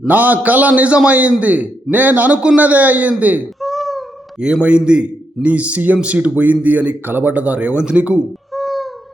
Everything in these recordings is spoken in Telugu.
నా కల నిజమైంది నేను అనుకున్నదే అయ్యింది. ఏమైంది? నీ సీఎం సీటు పోయింది అని కలబడ్డదా రేవంత్ నీకు?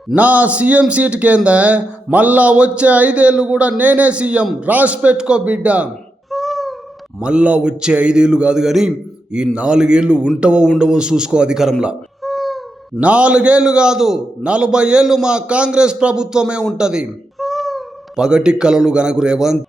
నా సీఎం సీట్ కింద మళ్ళా వచ్చే ఐదేళ్ళు కూడా నేనే సీఎం రాసి పెట్టుకో బిడ్డ. మళ్ళా వచ్చే ఐదేళ్ళు కాదు కానీ ఈ నాలుగేళ్ళు ఉంటవో ఉండవో చూసుకో అధికారంలో. నాలుగేళ్ళు కాదు నలభై ఏళ్ళు మా కాంగ్రెస్ ప్రభుత్వమే ఉంటుంది. పగటి కలలు గనకు రేవంత్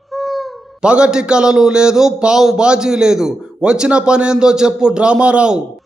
పగటి కలలు లేదు పావు బాజీ లేదు. వచ్చిన పనేందో చెప్పు చెప్పు డ్రామారావు.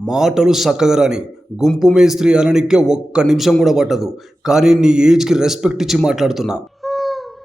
మాటలు చక్కగరాని గుంపు మేస్త్రి అననికే ఒక్క నిమిషం కూడా పట్టదు. కానీ నీ ఏజ్కి రెస్పెక్ట్ ఇచ్చి మాట్లాడుతున్నా.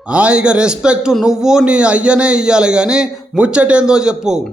ఆ ఇక రెస్పెక్ట్ నువ్వు నీ అయ్యనే ఇయ్యాలి కానీ ముచ్చటేందో చెప్పు.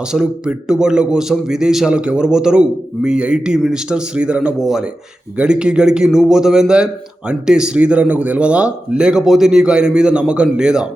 అసలు పెట్టుబడుల కోసం విదేశాలకు ఎవరు పోతారు? మీ ఐటీ మినిస్టర్ శ్రీధరన్న పోవాలి. గడికి గడికి నువ్వు పోతావేందా? అంటే శ్రీధరన్నకు తెలియదా లేకపోతే నీకు ఆయన మీద నమ్మకం లేదా?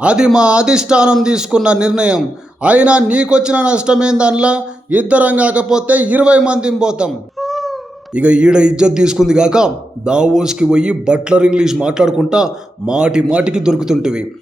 అది మా అధిష్టానం తీసుకున్న నిర్ణయం. అయినా నీకొచ్చిన నష్టమేం దానిలా ఇద్దరం కాకపోతే ఇరవై మంది పోతాం. ఇక ఈడ ఇజ్జత్ తీసుకుంది కాక దావోస్కి పోయి బట్లర్ ఇంగ్లీష్ మాట్లాడుకుంటా మాటి మాటికి దొరుకుతుంటివి.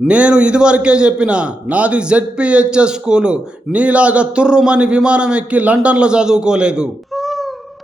నేను ఇదివరకే చెప్పిన నాది జెడ్పిహెచ్ఎస్ స్కూలు. నీలాగా తుర్రుమని విమానం ఎక్కి లండన్లో చదువుకోలేదు.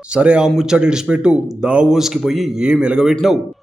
సరే ఆ ముచ్చట ఇడిచిపెట్టు. దావోస్కి పోయి ఏం ఎలగబెట్టినావు?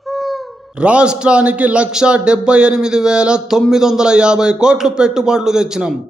రాష్ట్రానికి లక్ష డెబ్బై ఎనిమిది వేల తొమ్మిది వందల యాభై కోట్లు పెట్టుబడులు తెచ్చినాం.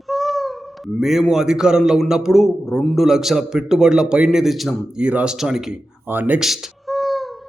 మేము అధికారంలో ఉన్నప్పుడు రెండు లక్షల పెట్టుబడుల పైనే తెచ్చినాం ఈ రాష్ట్రానికి. ఆ నెక్స్ట్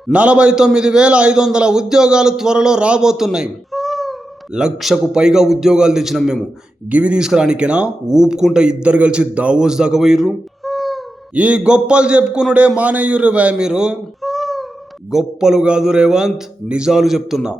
నలభై తొమ్మిది వేల ఐదు వందల ఉద్యోగాలు త్వరలో రాబోతున్నాయి. లక్షకు పైగా ఉద్యోగాలు తెచ్చినాం మేము. గివి తీసుకురానికేనా? ఊపుకుంటా ఇద్దరు కలిసి దావోస్ దాకా పోయిర్రు. ఈ గొప్పలు చెప్పుకునుడే మానేయుర్రు మీరు? గొప్పలు కాదు రేవంత్ నిజాలు చెప్తున్నా.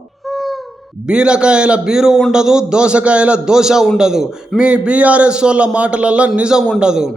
బీరకాయల బీరు ఉండదు దోసకాయల దోశ ఉండదు. మీ బీఆర్ఎస్ వాళ్ళ మాటలల్లో నిజం ఉండదు.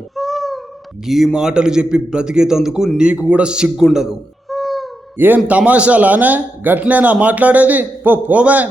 ఈ మాటలు చెప్పి బ్రతికేతందుకు నీకు కూడా సిగ్గుండదు. ఏం తమాషాలానే గట్నేనా మాట్లాడేది? పో పోవే.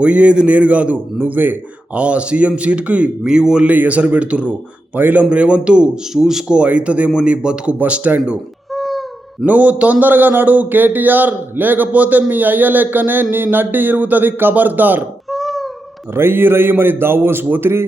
పోయేది నేను కాదు నువ్వే. ఆ సీఎం సీట్కి మీ వాళ్ళే ఎసరు పెడుతుర్రు. పైలం రేవంతు చూసుకో అవుతుందేమో నీ బతుకు బస్ స్టాండు నువ్వు తొందరగా నడువు కేటీఆర్. లేకపోతే మీ అయ్య లెక్కనే నీ నడ్డి ఇరుగుతుంది ఖబర్దార్ రయ్యి రయ్యమని దావోస్ పోతిరి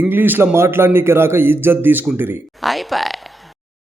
ఇంగ్లీష్లో మాట్లాడనీకి రాక ఇజ్జత్ తీసుకుంటిరి అయిపోయి